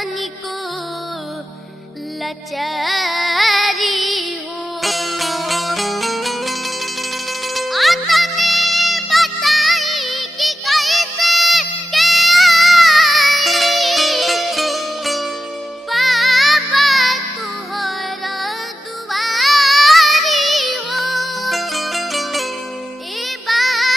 जानी को लचा